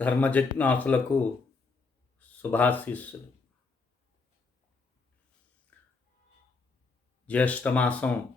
ధర్మజిజ్ఞాసులకు శుభాశీస్సులు. జ్యేష్ఠమాసం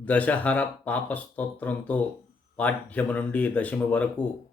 దశహర పాపస్తోత్రంతో పాఠ్యము నుండి దశమి వరకు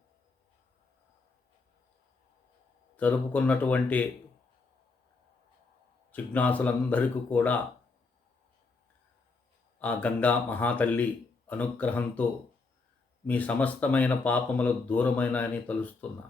జరుపుకున్నటువంటి జిజ్ఞాసులందరికీ కూడా ఆ గంగా మహాతల్లి అనుగ్రహంతో మీ సమస్తమైన పాపములు దూరమైన అని తలుస్తున్నా.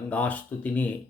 గంగాస్తుతిని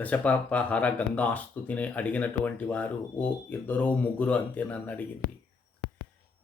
దశపాపహార గంగాస్తుతిని అడిగినటువంటి వారు ఓ ఇద్దరో ముగ్గురు అంతే నన్ను అడిగింది.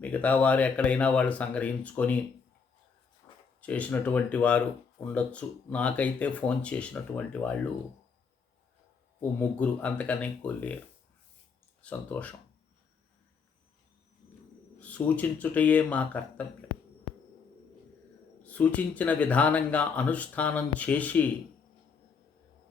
మిగతా వారు ఎక్కడైనా వాళ్ళు సంగ్రహించుకొని చేసినటువంటి వారు ఉండొచ్చు. నాకైతే ఫోన్ చేసినటువంటి వాళ్ళు ఓ ముగ్గురు అంతకన్నా ఎక్కువ లేరు. సంతోషం. సూచించుటయే మా కర్తవ్యం. సూచించిన విధానంగా అనుష్ఠానం చేసి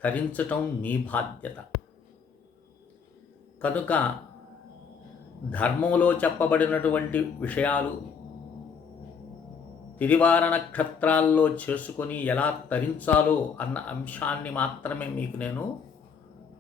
తరించటం మీ బాధ్యత. కనుక ధర్మంలో చెప్పబడినటువంటి విషయాలు తిరివార నక్షత్రాల్లో చేసుకొని ఎలా తరించాలో అన్న అంశాన్ని మాత్రమే మీకు నేను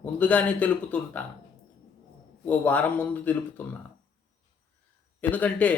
ముందుగానే తెలుపుతుంటాను. ఓ వారం ముందు తెలుపుతున్నాను ఎందుకంటే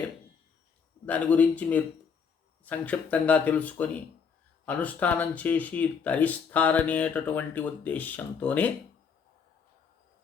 దాని గురించి మీరు సంక్షిప్తంగా తెలుసుకొని అనుష్ఠానం చేసి తరిస్తారనేటటువంటి ఉద్దేశంతోనే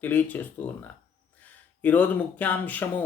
తెలియచేస్తూ ఉన్నా. ఈరోజు ముఖ్యాంశము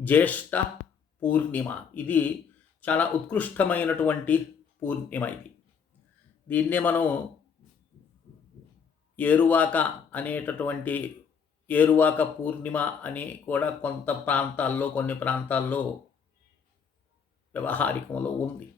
జ్యేష్ఠ పూర్ణిమ. ఇది చాలా ఉత్కృష్టమైనటువంటి పూర్ణిమ ఇది. దీన్నే మనం ఏరువాక అనేటటువంటి ఏరువాక పూర్ణిమ అని కూడా కొంత ప్రాంతాల్లో కొన్ని ప్రాంతాల్లో వ్యవహారికంలో ఉంది.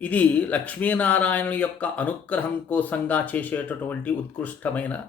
ఇది లక్ష్మీనారాయణ యొక్క అనుగ్రహం కోసంగా చేసేటటువంటి ఉత్కృష్టమైన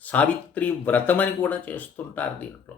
సావిత్రి వ్రతమని కూడా చేస్తుంటారు దీంట్లో.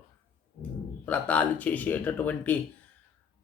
వ్రతాలు చేసేటటువంటి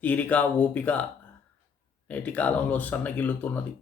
తీరిక ఓపిక నేటి కాలంలో సన్నగిల్లుతున్నది.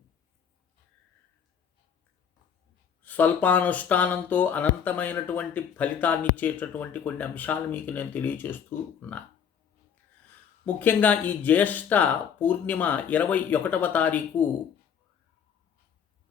స్వల్పానుష్ఠానంతో అనంతమైనటువంటి ఫలితాన్ని ఇచ్చేటటువంటి కొన్ని అంశాలు మీకు నేను తెలియచేస్తూ ఉన్నా. ముఖ్యంగా ఈ జ్యేష్ఠ పూర్ణిమ ఇరవై ఒకటవ తారీఖు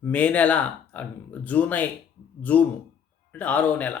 మే నెల జూనై జూన్ అంటే ఆరో నెల.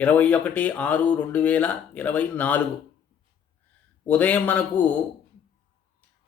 ఇరవై ఒకటి ఆరు రెండు వేల ఇరవై నాలుగు. ఉదయం మనకు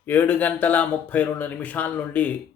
ఏడు గంటల ముప్పై రెండు నిమిషాల నుండి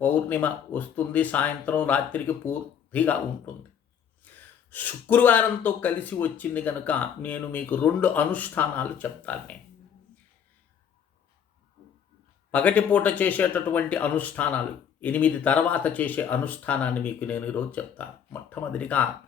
పౌర్ణిమ వస్తుంది సాయంత్రం రాత్రికి పూర్తిగా ఉంటుంది. శుక్రవారంతో కలిసి వచ్చింది కనుక నేను మీకు రెండు అనుష్ఠానాలు చెప్తాను నేను. పగటిపూట చేసేటటువంటి అనుష్ఠానాలు ఎనిమిది తర్వాత చేసే అనుష్ఠానాన్ని మీకు నేను ఈరోజు చెప్తాను. మొట్టమొదటిగా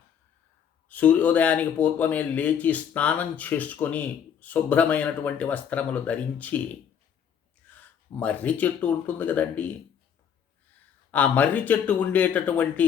సూర్యోదయానికి పూర్వమే లేచి స్నానం చేసుకొని శుభ్రమైనటువంటి వస్త్రములు ధరించి మర్రి చెట్టు ఉంటుంది కదండి ఆ మర్రి చెట్టు ఉండేటటువంటి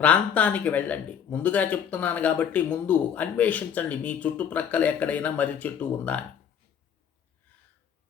ప్రాంతానికి వెళ్ళండి. ముందుగా చెప్తున్నాను కాబట్టి ముందు అన్వేషించండి మీ చుట్టుప్రక్కల ఎక్కడైనా మర్రి చెట్టు ఉందా అని.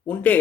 ఉంటే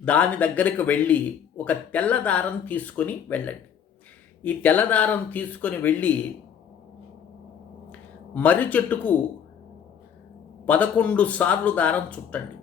దాని దగ్గరకు వెళ్ళి ఒక తెల్లదారం తీసుకొని వెళ్ళండి. ఈ తెల్లదారం తీసుకొని వెళ్ళి మర్రి చెట్టుకు పదకొండు సార్లు దారం చుట్టండి.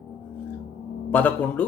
పదకొండు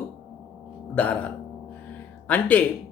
దారాలు. అంటే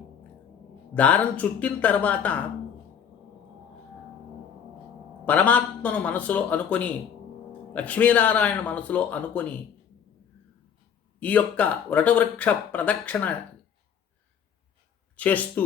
దారం చుట్టిన తర్వాత పరమాత్మను మనసులో అనుకొని లక్ష్మీనారాయణ మనసులో అనుకొని ఈ యొక్క వ్రటవృక్ష ప్రదక్షిణ చేస్తూ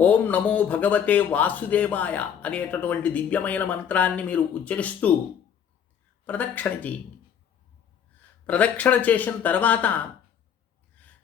ఓం నమో భగవతే వాసుదేవాయ అనేటటువంటి దివ్యమైన మంత్రాన్ని మీరు ఉచ్చరిస్తూ ప్రదక్షిణ చేయండి. ప్రదక్షిణ చేసిన తర్వాత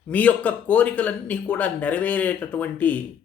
మీ యొక్క కోరికలన్నీ కూడా నెరవేరేటటువంటి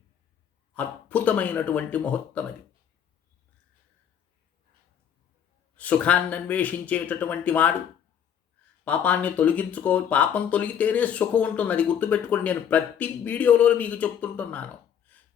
అద్భుతమైనటువంటి ముహూర్తం అది. సుఖాన్ని అన్వేషించేటటువంటి వాడు పాపాన్ని తొలగించుకో పాపం తొలగితేనే సుఖం ఉంటుంది అది గుర్తుపెట్టుకోండి. నేను ప్రతి వీడియోలో మీకు చెప్తుంటున్నాను.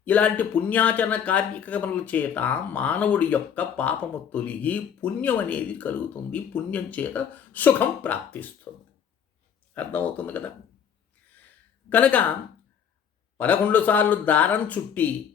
ఇలాంటి పుణ్యాచరణ కార్యక్రమముల చేత మానవుడి యొక్క పాపము తొలిగి పుణ్యం అనేది కలుగుతుంది. పుణ్యం చేత సుఖం ప్రాప్తిస్తుంది. అర్థమవుతుంది కదా? కనుక పదకొండు సార్లు దారం చుట్టి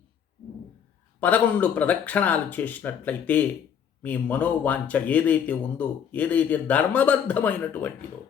పదకొండు ప్రదక్షిణాలు చేసినట్లయితే మీ మనోవాంఛ ఏదైతే ఉందో ఏదైతే ధర్మబద్ధమైనటువంటిదో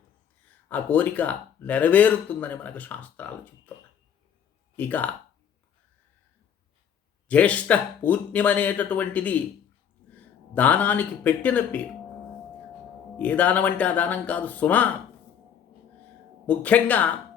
ఆ కోరిక నెరవేరుతుందని మనకు శాస్త్రాలు చెప్తున్నాయి. ఇక జ్యేష్ఠ పూర్ణిమనేటటువంటిది దానానికి పెట్టిన పేరు. ఏ దానం అంటే ఆ దానం కాదు సుమా. ముఖ్యంగా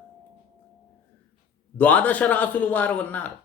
ద్వాదశ రాసులు వారు ఉన్నారు.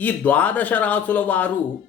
ఈ ద్వాదశ రాసుల వారు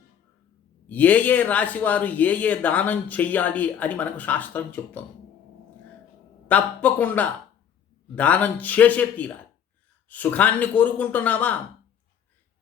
ఏ ఏ రాశి వారు ఏ ఏ దానం చెయ్యాలి అని మనకు శాస్త్రం చెప్తుంది. తప్పకుండా దానం చేసే తీరాలి. సుఖాన్ని కోరుకుంటున్నావా?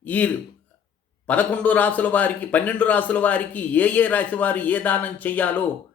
ఈ పదకొండు రాసుల వారికి పన్నెండు రాసుల వారికి ఏ ఏ రాశి వారు ఏ దానం చెయ్యాలో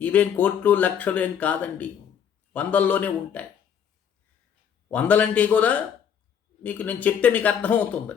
ఇవేం కోట్లు లక్షలు ఏం కాదండి. వందల్లోనే ఉంటాయి. వందలంటే కూడా మీకు నేను చెప్తే మీకు అర్థమవుతుంది.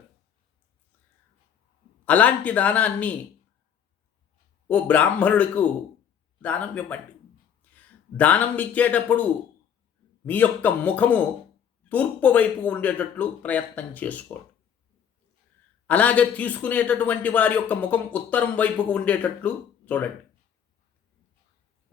అలాంటి దానాన్ని ఓ బ్రాహ్మణుడికు దానం ఇవ్వండి. దానం ఇచ్చేటప్పుడు మీ యొక్క ముఖము తూర్పు వైపు ఉండేటట్లు ప్రయత్నం చేసుకోండి. అలాగే తీసుకునేటటువంటి వారి యొక్క ముఖం ఉత్తరం వైపుకు ఉండేటట్లు చూడండి.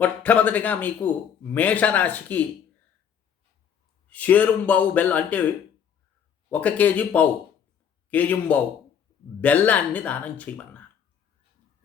మొట్టమొదటిగా మీకు మేషరాశికి షేరుంబావు బెల్లం అంటే ఒక కేజీ పావు కేజీంబావు బెల్లాన్ని దానం చేయమన్నారు.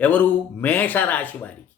ఎవరు? మేషరాశి వారికి.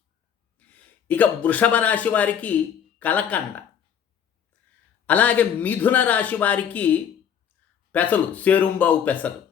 ఇక వృషభ రాశి వారికి కలకండ. అలాగే మిథున రాశి వారికి పెసలు సేరుంబావు పెసలు.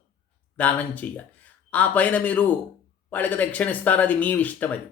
దానం చేయాలి ఆ పైన మీరు వాళ్ళకి దక్షిణిస్తారు అది మీ ఇష్టం అది.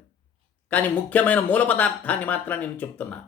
కానీ ముఖ్యమైన మూల పదార్థాన్ని మాత్రం నేను చెప్తున్నాను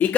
ఇక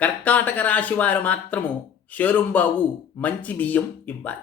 కర్కాటక రాశి వారు మాత్రము షేరుంబావు మంచి బియ్యం ఇవ్వాలి.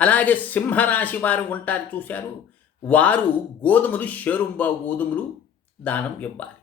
అలాగే సింహరాశి వారు ఉంటారు చూశారు వారు గోధుమలు షేరుంబావు గోధుమలు దానం ఇవ్వాలి.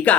ఇక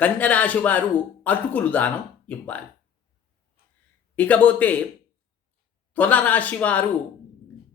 కన్యరాశి వారు అటుకులు దానం ఇవ్వాలి. ఇకపోతే తులరాశి వారు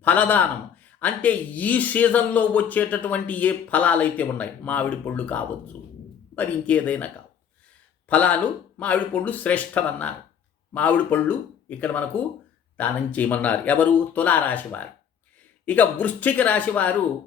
ఫలదానం. అంటే ఈ సీజన్లో వచ్చేటటువంటి ఏ ఫలాలైతే ఉన్నాయి? మామిడి పళ్ళు కావచ్చు మరి ఇంకేదైనా కావు ఫలాలు మామిడి పళ్ళు శ్రేష్టమన్నారు. మామిడి పళ్ళు ఇక్కడ మనకు దానం చేయమన్నారు. ఎవరు? తులారాశి వారు ఇక వృశ్చిక రాశి వారు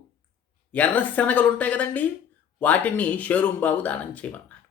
ఎర్ర శనగలు ఉంటాయి కదండి వాటిని షేరుంబాబు దానం చేయమన్నారు.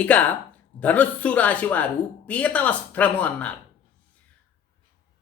ఇక ధనుస్సు రాశి వారు పీత వస్త్రము అన్నారు.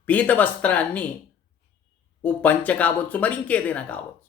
పీత వస్త్రాన్ని ఓ పంచ కావచ్చు మరి ఇంకేదైనా కావచ్చు.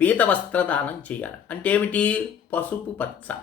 పీత వస్త్ర దానం చేయాలి. అంటే ఏమిటి? పసుపు పచ్చ.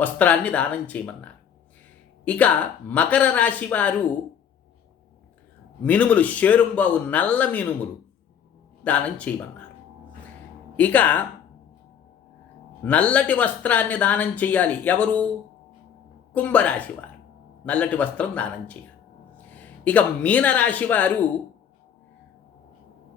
వస్త్రాన్ని దానం చేయమన్నారు. ఇక మకర రాశి వారు మినుములు షేరుంబావు నల్ల మినుములు దానం చేయమన్నారు. ఇక నల్లటి వస్త్రాన్ని దానం చేయాలి ఎవరు? కుంభరాశి వారు. నల్లటి వస్త్రం దానం చేయాలి. ఇక మీనరాశి వారు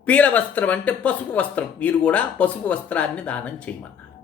పీల వస్త్రం అంటే పసుపు వస్త్రం. మీరు కూడా పసుపు వస్త్రాన్ని దానం చేయమన్నారు.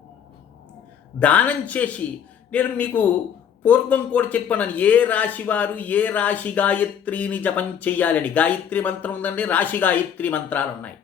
దానం చేసి నేను మీకు పూర్వం కూడా చెప్పాను ఏ రాశి వారు ఏ రాశి గాయత్రిని జపం చేయాలని. గాయత్రి మంత్రం ఉందండి రాశి గాయత్రి మంత్రాలు ఉన్నాయి.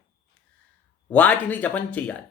వాటిని జపం చేయాలి.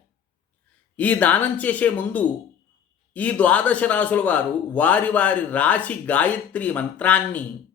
ఈ దానం చేసే ముందు ఈ ద్వాదశ రాశుల వారు వారి వారి రాశి గాయత్రి మంత్రాన్ని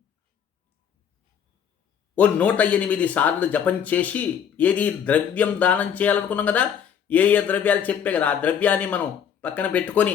ఓ నూట ఎనిమిది సార్లు జపం చేసి ఏది ద్రవ్యం దానం చేయాలనుకున్నాం కదా ఏ ఏ ద్రవ్యాలు చెప్పే కదా ఆ ద్రవ్యాన్ని మనం పక్కన పెట్టుకొని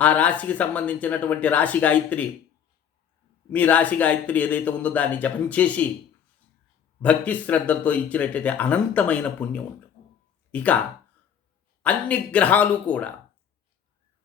ఆ రాశికి సంబంధించినటువంటి రాశి గాయత్రి మీ రాశి గాయత్రి ఏదైతే ఉందో దాన్ని జపం చేసి భక్తి శ్రద్ధతో ఇచ్చినట్టయితే అనంతమైన పుణ్యం ఉంటుంది. ఇక అన్ని గ్రహాలు కూడా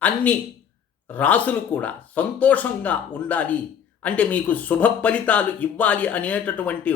అన్ని రాసులు కూడా సంతోషంగా ఉండాలి అంటే మీకు శుభ ఫలితాలు ఇవ్వాలి అనేటటువంటి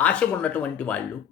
ఆశ ఉన్నటువంటి వాళ్ళు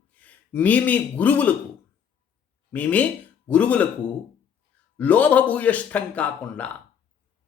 మీ మీ గురువులకు మీ మీ గురువులకు లోభభూయిష్టం కాకుండా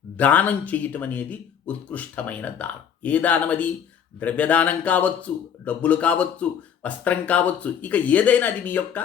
దానం చేయటం అనేది ఉత్కృష్టమైన దానం. ఏ దానం అది? ద్రవ్యదానం కావచ్చు డబ్బులు కావచ్చు వస్త్రం కావచ్చు ఇక ఏదైనా అది మీ యొక్క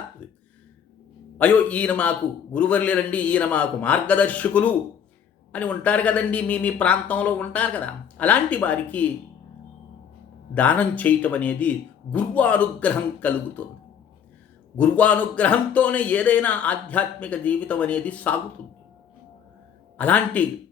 అయ్యో ఈయన మాకు గురువర్లేరండి ఈయన మాకు మార్గదర్శకులు అని ఉంటారు కదండి. మీ మీ ప్రాంతంలో ఉంటారు కదా. అలాంటి వారికి దానం చేయటం అనేది గురువానుగ్రహం కలుగుతుంది. గురువానుగ్రహంతోనే ఏదైనా ఆధ్యాత్మిక జీవితం అనేది సాగుతుంది. అలాంటి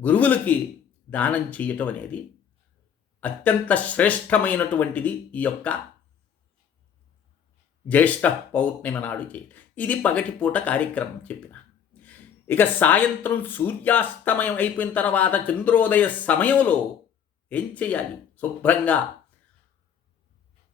గురువులకి దానం చేయటం అనేది అత్యంత శ్రేష్టమైనటువంటిది ఈ యొక్క జ్యేష్ఠ పౌర్ణిమ నాడు చేయి ఇది పగటిపూట కార్యక్రమం చెప్పిన. ఇక సాయంత్రం సూర్యాస్తమయం అయిపోయిన తర్వాత చంద్రోదయ సమయంలో ఏం చేయాలి? శుభ్రంగా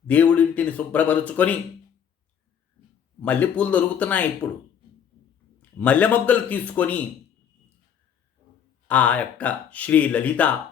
దేవుడింటిని శుభ్రపరుచుకొని మల్లెపూలు దొరుకుతున్నాయి ఇప్పుడు. మల్లె మొగ్గలు తీసుకొని ఆ యొక్క శ్రీ లలిత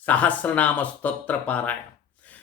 సహస్రనామ స్తోత్ర పారాయణం.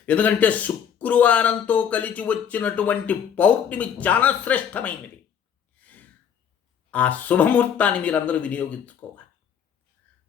ఎందుకంటే శుక్రవారంతో కలిసి వచ్చినటువంటి పౌర్ణమి చాలా శ్రేష్టమైనది. ఆ శుభముహూర్తాన్ని మీరందరూ వినియోగించుకోవాలి.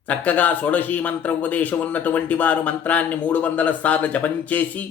చక్కగా షోడశీ మంత్ర ఉపదేశం ఉన్నటువంటి వారు మంత్రాన్ని మూడు వందల సార్లు జపం చేసి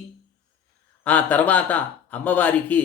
ఆ తర్వాత అమ్మవారికి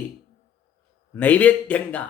నైవేద్యంగా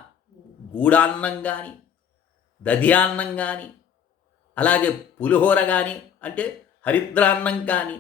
గూడాన్నం కానీ దధ్యాన్నం కానీ అలాగే పులిహోర కానీ అంటే హరిద్రాన్నం కానీ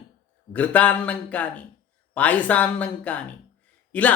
ఘృతాన్నం కానీ పాయసాన్నం కానీ ఇలా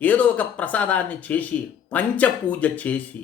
ఏదో ఒక ప్రసాదాన్ని చేసి పంచపూజ చేసి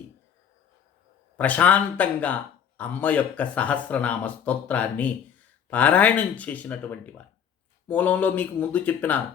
ప్రశాంతంగా అమ్మ యొక్క సహస్రనామ స్తోత్రాన్ని పారాయణం చేసినటువంటి వారు. మూలంలో మీకు ముందు చెప్పినాను.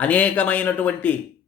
అనేకమైనటువంటి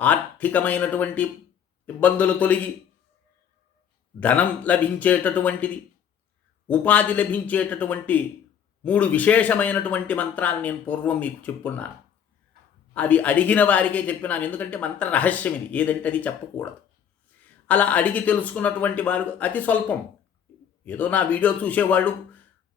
ఆర్థికమైనటువంటి ఇబ్బందులు తొలగి ధనం లభించేటటువంటిది ఉపాధి లభించేటటువంటి మూడు విశేషమైనటువంటి మంత్రాలు నేను పూర్వం మీకు చెప్పున్నాను. అవి అడిగిన వారికే చెప్పినాను. ఎందుకంటే మంత్ర రహస్యం ఇది. ఏదంటే అది చెప్పకూడదు. అలా అడిగి తెలుసుకున్నటువంటి వారు అతి స్వల్పం. ఏదో నా వీడియో చూసేవాళ్ళు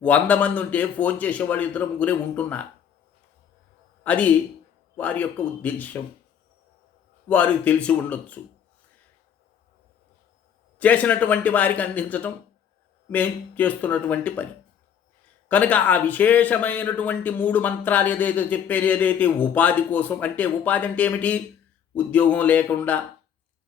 వంద మంది ఉంటే ఫోన్ చేసేవాళ్ళు ఇద్దరు ముగ్గురే ఉంటున్నారు. అది వారి యొక్క ఉద్దేశ్యం. వారికి తెలిసి ఉండొచ్చు. చేసినటువంటి వారికి అందించటం మేము చేస్తున్నటువంటి పని. కనుక ఆ విశేషమైనటువంటి మూడు మంత్రాలు ఏదైతే చెప్పేది ఏదైతే ఉపాధి కోసం అంటే ఉపాధి అంటే ఏమిటి? ఉద్యోగం లేకుండా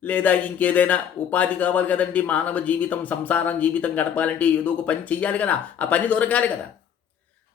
లేదా ఇంకేదైనా ఉపాధి కావాలి కదండి మానవ జీవితం సంసారం జీవితం గడపాలంటే ఏదో ఒక పని చెయ్యాలి కదా ఆ పని దొరకాలి కదా.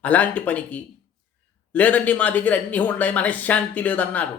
అలాంటి పనికి లేదండి మా దగ్గర అన్నీ ఉన్నాయి మనశ్శాంతి లేదన్నారు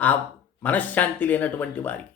ఆ మనశ్శాంతి లేనటువంటి వారికి.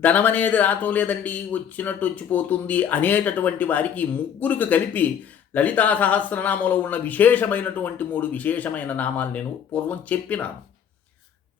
ధనం అనేది రావటం లేదండి వచ్చినట్టు వచ్చిపోతుంది అనేటటువంటి వారికి ముగ్గురికి కలిపి లలితా సహస్రనామంలో ఉన్న విశేషమైనటువంటి మూడు విశేషమైన నామాలు నేను పూర్వం చెప్పినాను.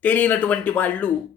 తెలియనటువంటి వాళ్ళు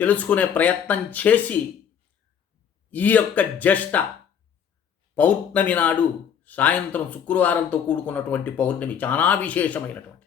తెలుసుకునే ప్రయత్నం చేసి ఈ యొక్క జ్యేష్ఠ పౌర్ణమి నాడు సాయంత్రం శుక్రవారంతో కూడుకున్నటువంటి పౌర్ణమి చాలా విశేషమైనటువంటి.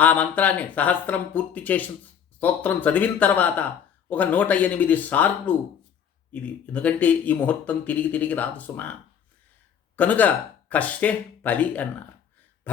ఆ మంత్రాన్ని సహస్రం పూర్తి చేసి స్తోత్రం చదివిన తర్వాత ఒక నూట ఎనిమిది సార్లు ఇది ఎందుకంటే ఈ ముహూర్తం తిరిగి తిరిగి రాదు సుమా. కనుక కష్టే పలి అన్నారు.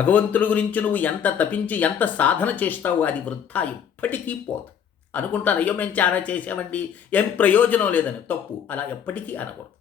భగవంతుడి గురించి నువ్వు ఎంత తపించి ఎంత సాధన చేస్తావో అది వృద్ధా ఎప్పటికీ పోదు. అనుకుంటాను అయ్యో మేము చాలా చేసామండి ఏం ప్రయోజనం లేదని. తప్పు. అలా ఎప్పటికీ అనకూడదు.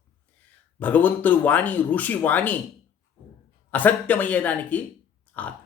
భగవంతుడు వాణి ఋషి వాణి అసత్యమయ్యేదానికి ఆ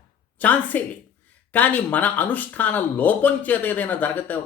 ఛాన్సే లేదు. కానీ మన అనుష్ఠాన లోపం చేత ఏదైనా జరగతే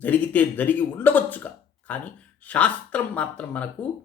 జరిగితే జరిగి ఉండవచ్చుగా. కానీ శాస్త్రం మాత్రం మనకు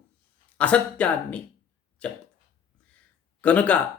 అసత్యాన్ని చెప్తుంది కనుక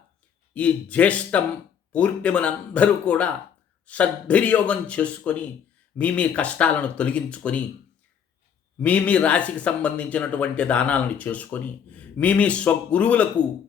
ఈ జ్యేష్టం పూర్ణిమనందరూ కూడా సద్వినియోగం చేసుకొని మీ మీ కష్టాలను తొలగించుకొని మీ మీ రాశికి సంబంధించినటువంటి దానాలను చేసుకొని మీ మీ స్వగురువులకు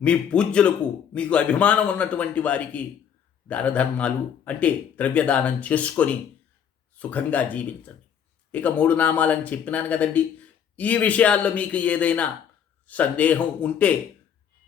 మీ పూజ్యులకు మీకు అభిమానం ఉన్నటువంటి వారికి దానధర్మాలు అంటే ద్రవ్యదానం చేసుకొని సుఖంగా జీవించండి. ఇక మూడు నామాలని చెప్పినాను కదండి. ఈ విషయాల్లో మీకు ఏదైనా సందేహం ఉంటే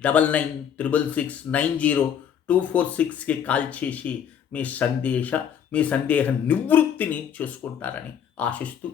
double nine triple six nine zero two four సిక్స్కి కాల్ చేసి మీ సందేశ మీ సందేహ నివృత్తిని చేసుకుంటారని ఆశిస్తూ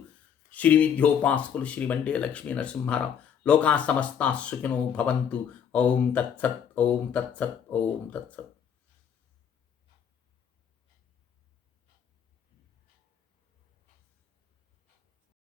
శ్రీ విద్యోపాసకులు శ్రీ వండే లక్ష్మీ నరసింహారావు లోకా సమస్తా సుఖినో భవంతు. ఓం తత్సత్ ఓం తత్సత్ ఓం తత్సత్.